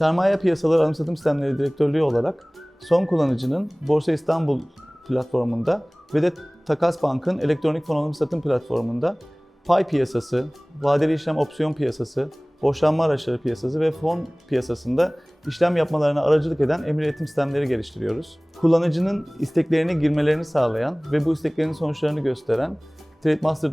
Sermaye Piyasaları Alım Satım Sistemleri Direktörlüğü olarak son kullanıcının Borsa İstanbul platformunda ve de Takas Bank'ın elektronik fon alım satım platformunda pay piyasası, vadeli işlem opsiyon piyasası, borçlanma araçları piyasası ve fon piyasasında işlem yapmalarına aracılık eden emir iletim sistemleri geliştiriyoruz. Kullanıcının isteklerini girmelerini sağlayan ve bu isteklerin sonuçlarını gösteren TradeMaster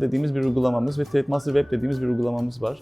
dediğimiz bir uygulamamız ve TradeMaster Web dediğimiz bir uygulamamız var.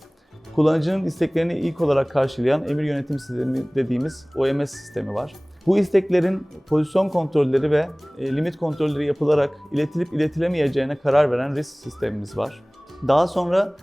Kullanıcının isteklerini ilk olarak karşılayan emir yönetim sistemi dediğimiz OMS sistemi var. Bu isteklerin pozisyon kontrolleri ve e, limit kontrolleri yapılarak iletilip iletilemeyeceğine karar veren risk sistemimiz var. Daha sonra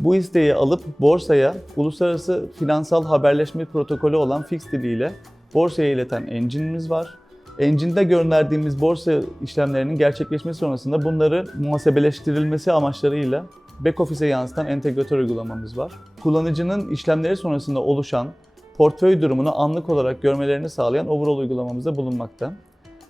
bu isteği alıp borsaya uluslararası finansal haberleşme protokolü olan FIX diliyle borsaya ileten engine'imiz var. Engine'de gönderdiğimiz borsa işlemlerinin gerçekleşmesi sonrasında bunları muhasebeleştirilmesi amaçlarıyla back office'e yansıtan entegratör uygulamamız var. Kullanıcının işlemleri sonrasında oluşan portföy durumunu anlık olarak görmelerini sağlayan overall uygulamamız da bulunmakta.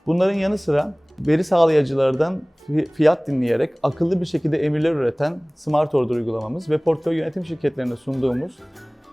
Bunların yanı sıra veri sağlayıcılardan fi- fiyat dinleyerek akıllı bir şekilde emirler üreten Smart Order uygulamamız ve portföy yönetim şirketlerine sunduğumuz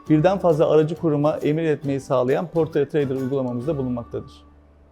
birden fazla aracı kuruma emir etmeyi sağlayan Portfolio Trader uygulamamız da bulunmaktadır.